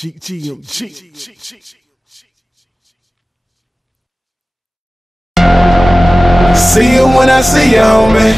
GGMG. See you when I see you, homie.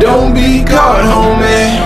Don't be caught, homie.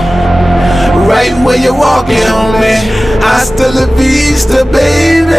Right where you're walking, homie. Hasta la vista, baby.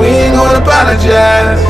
We ain't gonna apologize.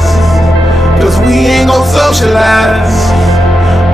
Cause we ain't gonna socialize.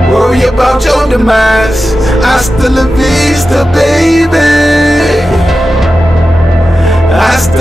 Worry about your demise. Hasta la vista, baby.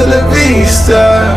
Hasta la vista.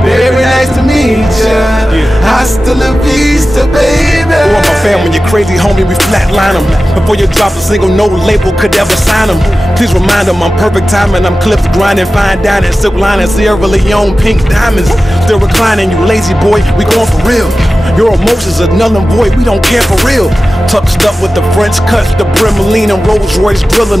Very nice to meet ya. Hasta la vista, baby. Who my fam when you're crazy, homie? We flatline them. Before you drop a single, no label could ever sign them. Please remind them I'm perfect timing. I'm clips grinding, fine dining, silk lining, Sierra Leone, pink diamonds. Still reclining, you lazy boy. We going for real. Your emotions are null and void. We don't care for real. Touched up with the French cuts, the Bremeline and Rolls Royce drilling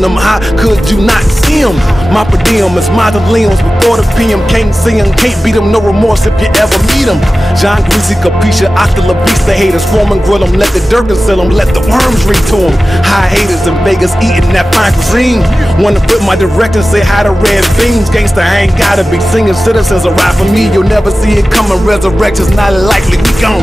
them. How could you not see them? My per diem is mausoleums before the PM. Can't see them, can't beat them. No remorse if you ever meet them. John Greasy, Capisha, hasta la vista haters. Form and grill them, let the dirt conceal them, let the worms read to them. High haters in Vegas eating that fine cuisine. Wanna put my direction, say hi to red beans. Gangsta, I ain't gotta be singing. Citizens arrive for me, you'll never see it coming. Resurrection's not likely, we gone.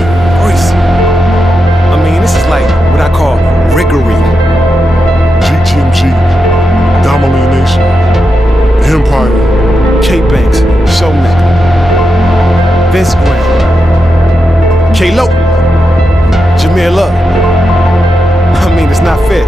Grease. This is like what I call riggery. GGMG, Dominating Nation, Empire, K Banks, Showmac, Vince Graham, K Lo, Jameer Love. I mean, it's not fair.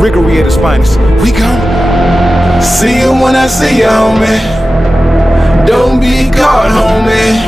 Riggery at its finest. We gone. See you when I see you, homie. Don't be caught, homie.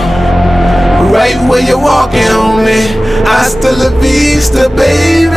Right where you're walking, homie. Hasta la vista, baby.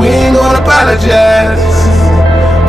We ain't gonna apologize.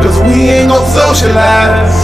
Cause we ain't gonna socialize.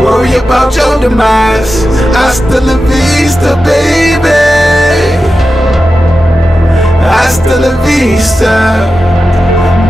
Worry about your demise. Hasta la vista, baby. Hasta la vista.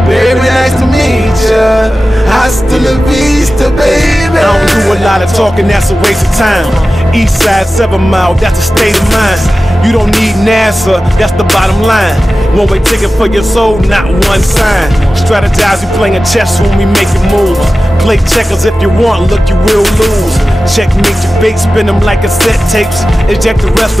Baby, nice to meet ya. Hasta la vista, baby. I don't do a lot of talking, that's a waste of time. East side, seven mile, that's a state of mind. You don't need NASA, that's the bottom line. One way ticket for your soul, not one sign. Strategize, we playing chess when we making moves. Play checkers if you want, look, you will lose. Checkmate your bait, spin them like cassette tapes. Eject the rest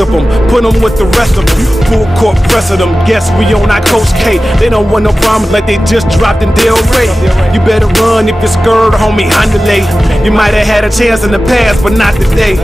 of them, put them with the rest of them. Full court press of them, guess we on our Coach K. They don't want no problems like they just dropped in Del Rey. You better run if you're scared, homie, underlay. You might have had a chance in the past, but not today.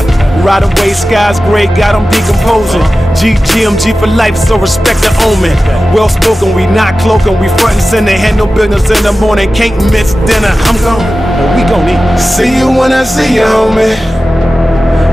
Right away, skies gray, got them decomposing. GGMG for life, so respect the omen. Well spoken, we not cloaking, we front and center. Handle business in the morning, can't miss dinner. I'm gone, oh, we gon' eat. See you when I see you, homie.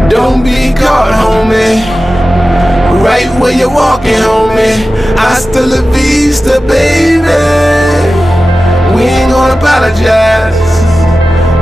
Don't be caught, homie. Right where you're walking, homie. I still la vista, baby. We ain't gonna apologize.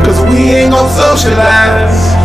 Cause we ain't gonna socialize.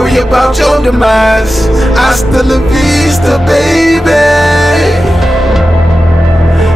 Worry about your demise. Hasta la vista, baby.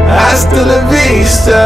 Hasta la vista.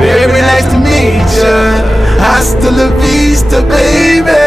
Very nice to meet ya. Hasta la vista, baby.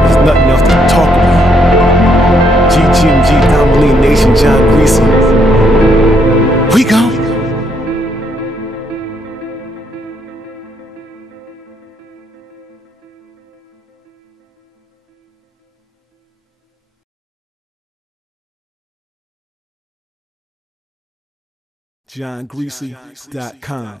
JohnGreasy.com.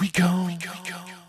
We gone.